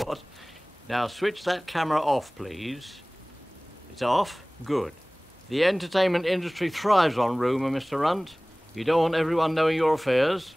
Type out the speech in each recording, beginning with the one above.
what? Now switch that camera off, please. It's off? Good. The entertainment industry thrives on rumour, Mr. Runt. You don't want everyone knowing your affairs.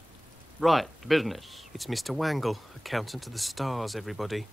Right, to business. It's Mr. Wangle, accountant to the stars, everybody.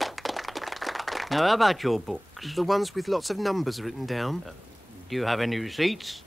Now, how about your books? The ones with lots of numbers written down. Uh, do you have any receipts?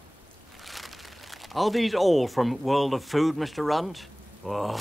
Are these all from World of Food, Mr. Runt? Oh,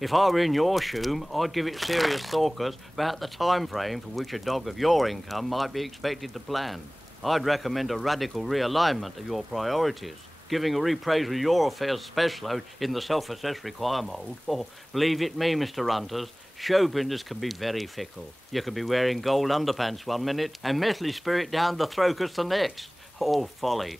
if I were in your shoe, I'd give it serious thought about the time frame for which a dog of your income might be expected to plan. I'd recommend a radical realignment of your priorities giving a reprise of your affairs special in the self-assessed require mould. Oh, believe it me, Mr. Runters, show can be very fickle. You can be wearing gold underpants one minute and metally spirit down the throkus the next. Oh, folly.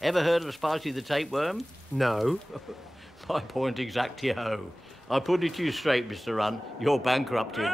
Ever heard of Spicy the tapeworm? No. My point exactio. I put it to you straight, Mr. Run. You're bankrupted.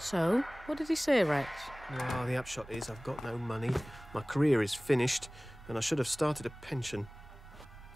So, what did he say, Rex? Well, ah, the upshot is I've got no money, my career is finished, and I should have started a pension.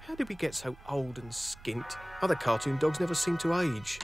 How did we get so old and skint? Other cartoon dogs never seem to age.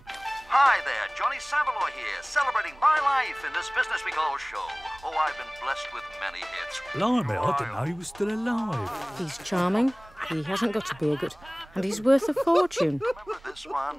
Hi there, Johnny Saveloy here, celebrating my life in this business we call show. Oh, I've been blessed with many hits. Blimey, I didn't know he was still alive. He's charming. He hasn't got a beard, and he's worth a fortune. Remember this one?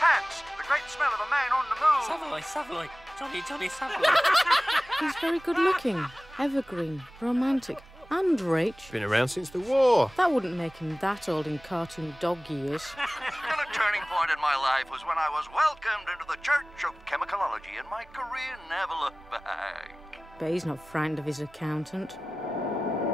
Pants, the great smell of a man on the moon. Saveloy, Saveloy, Johnny, Johnny Saveloy. He's very good looking, evergreen, romantic, and rich. Been around since the war. That wouldn't make him that old in cartoon dog years. and a turning point in my life was when I was welcomed into the Church of Chemicalology, and my career never looked back. But he's not frightened of his accountant.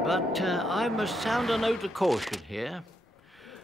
But uh, I must sound a note of caution here.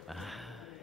Uh,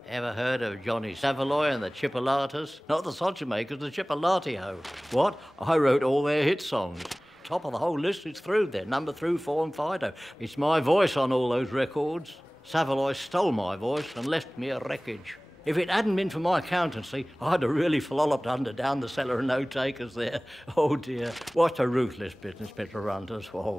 ever heard of Johnny Saveloy and the Chipolatas? Not the sausage makers, the Chipolati-ho. What? I wrote all their hit songs. Top of the whole list is through there, number through four and Fido. It's my voice on all those records. Saveloy stole my voice and left me a wreckage. If it hadn't been for my accountancy, I'd have really flolloped under down the cellar and no takers there. Oh dear, what a ruthless business, Mr. Runters. Oh,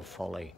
folly.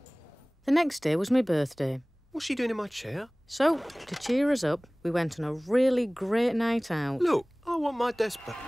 The next day was my birthday. What's she doing in my chair? So, to cheer us up, we went on a really great night out. Look, I want my desk back.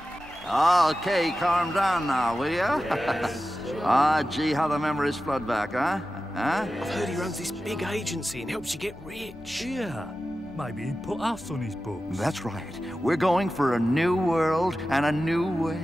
Ah, okay, calm down now, will you? Yes. Ah, gee, how the memories flood back, huh? Huh? I've heard he runs this big agency and helps you get rich. Yeah. Maybe he'd put us on his books. That's right. We're going for a new world and a new way.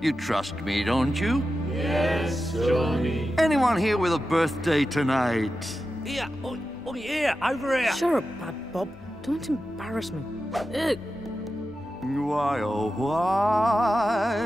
You trust me, don't you? Yes, Johnny. Anyone here with a birthday tonight? Yeah, oh, oh yeah, over here. Sure, up, Bad Bob. Don't embarrass me. Ugh. Why, oh, why,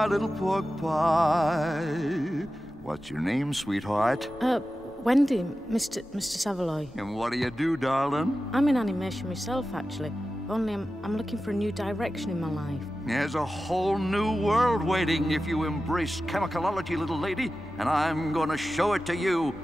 my little pork pie? What's your name, sweetheart? Uh, Wendy, Mr. Mr. Saveloy. And what do you do, darling? I'm in animation myself, actually. Only I'm, I'm looking for a new direction in my life. There's a whole new world waiting if you embrace chemicalology, little lady, and I'm gonna show it to you.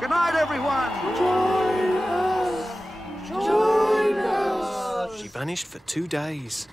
Good night, everyone! Join us! Join us! She vanished for two days.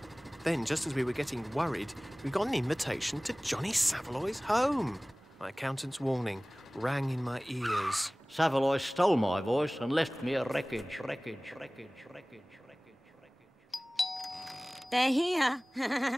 Then, just as we were getting worried, we got an invitation to Johnny Saveloy's home. My accountant's warning rang in my ears. Saveloy stole my voice and left me a wreckage, wreckage, wreckage, wreckage. They're here.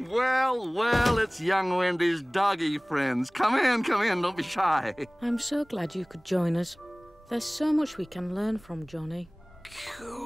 well, well, it's young Wendy's doggy friends. Come in, come in, don't be shy. I'm so glad you could join us. There's so much we can learn from Johnny. Cool.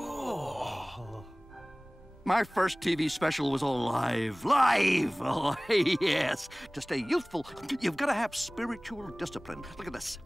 My first TV special was all live. Live! Oh, yes. To stay youthful, you've got to have spiritual discipline. Look at this.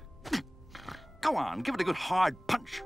Go on, give it a good hard punch.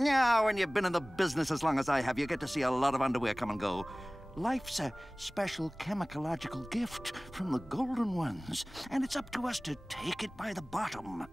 Now, when you've been in the business as long as I have, you get to see a lot of underwear come and go. Life's a special chemicalogical gift from the golden ones, and it's up to us to take it by the bottom.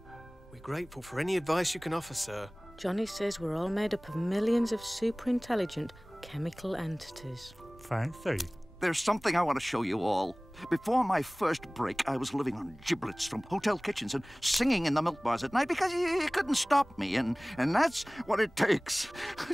We're grateful for any advice you can offer, sir. Johnny says we're all made up of millions of super intelligent chemical entities. Fancy. There's something I want to show you all. Before my first break, I was living on giblets from hotel kitchens and singing in the milk bars at night because you, you couldn't stop me, and, and that's what it takes.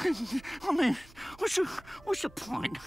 I mean, what's the, what's the point?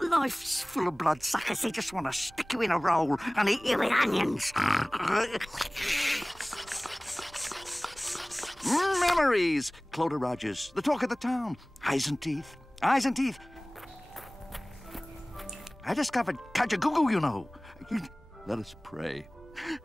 Life's full of bloodsuckers. They just want to stick you in a roll and eat you with onions. Memories. Clodagh Rogers, the talk of the town. Eyes and teeth. Eyes and teeth. I discovered Kajagoogoo, you know. Let us pray.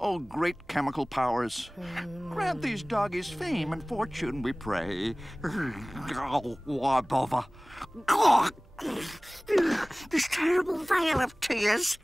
Oh, great chemical powers, grant these doggies fame and fortune, we pray. Why bother? Oh, this terrible veil of tears.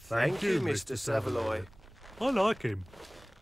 Thank you, Mr. Saveloy. I like him.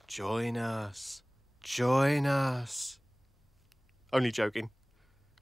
Join us. Join us. Only joking.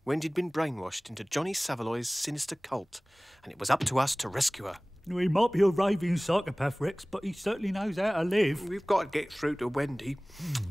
Wendy'd been brainwashed into Johnny Saveloy's sinister cult, and it was up to us to rescue her. He might be a raving psychopath, Rex, but he certainly knows how to live. We've got to get through to Wendy.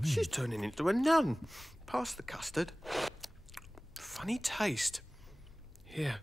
She's turning into a nun. Pass the custard. Funny taste. Here,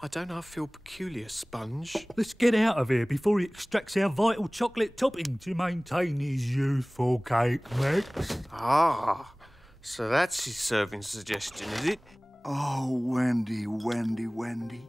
I don't know, I feel peculiar, Sponge. Let's get out of here before he extracts our vital chocolate topping to maintain his youthful cake mix. Ah, so that's his serving suggestion, is it? Oh, Wendy, Wendy, Wendy.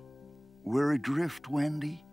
We're adrift, Wendy.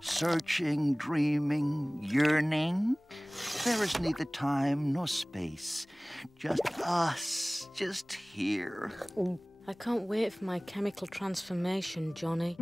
Searching, dreaming, yearning. There is neither time nor space. Just us, just here. I can't wait for my chemical transformation, Johnny.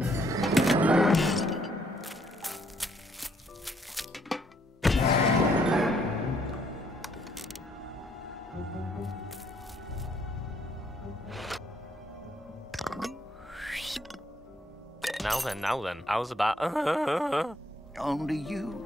Now then, now then. I was about. Only you,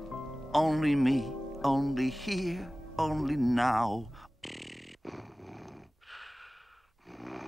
only me, only here, only now.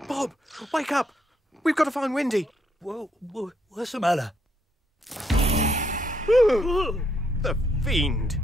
Bob, wake up! We've got to find Wendy. Well, wha- what's the matter? The fiend.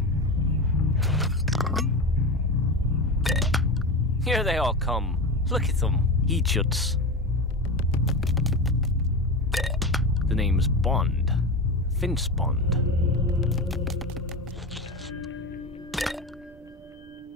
Here they all come. Look at them, idiots. The name's Bond. Vince Bond.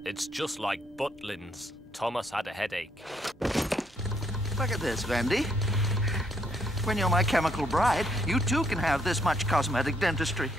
It's just like Butlin's. Thomas had a headache. Look at this, Wendy. When you're my chemical bride, you too can have this much cosmetic dentistry.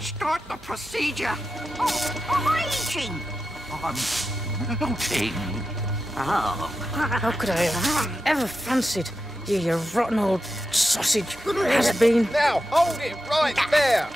Start the procedure. Oh, oh I'm itching. I'm melting. Oh. How could I have ever fancied you, you rotten old sausage has been? Now, hold it right there.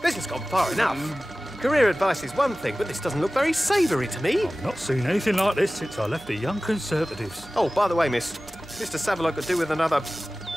This has gone far enough. Career advice is one thing, but this doesn't look very savoury to me. I've Not seen anything like this since I left the Young Conservatives. Oh, by the way, miss, Mr. Saveloy could do with another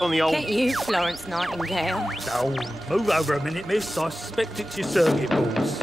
on the old. Get you, Florence Nightingale. Oh, move over a minute, miss. I suspect it's your circuit balls.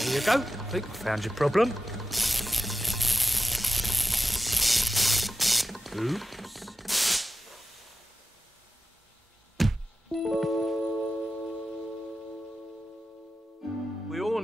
Here you go. I think I found your problem. Oops.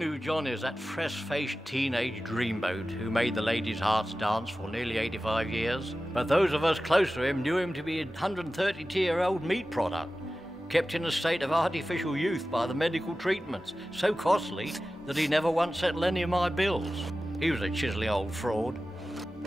John is, that fresh-faced teenage dreamboat who made the ladies' hearts dance for nearly 85 years. But those of us close to him knew him to be a 132-year-old meat product, kept in a state of artificial youth by the medical treatments, so costly that he never once settled any of my bills. He was a chiselly old fraud.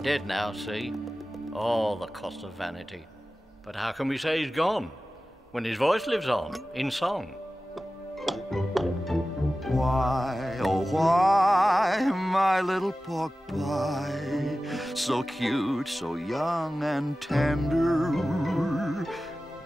Dead now, see? Oh, the cost of vanity. But how can we say he's gone when his voice lives on in song? why, oh why, my little pork pie, so cute, so young and tender.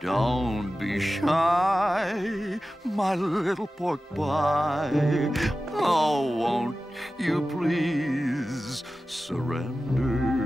Don't be shy, my little pork pie. Oh, won't you please surrender?